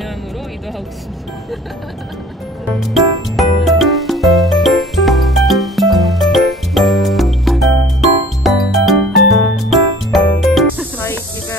광양으로 이동하고 있습니다. 저희 지금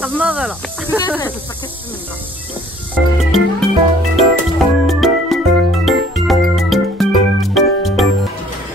밥 먹으러 휴게소에 도착했습니다.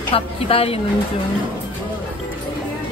밥 기다리는 중.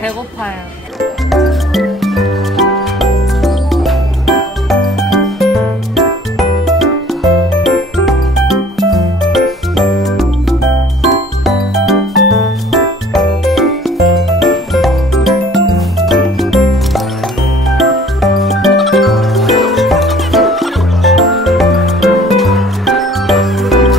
배고파요.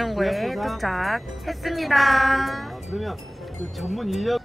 광양고에 도착했습니다. 아, 그러면 그 전문 인력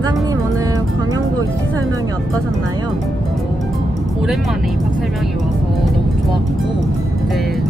단장님 오늘 광영고 입시 설명이 어떠셨나요? 어, 오랜만에 입학 설명이 와서 너무 좋았고 이제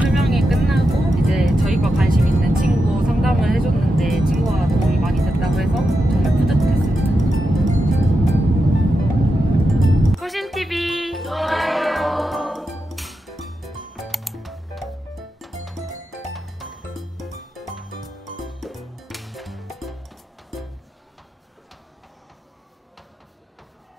설명이 끝나고 이제 저희과 관심 있는 친구 상담을 해줬는데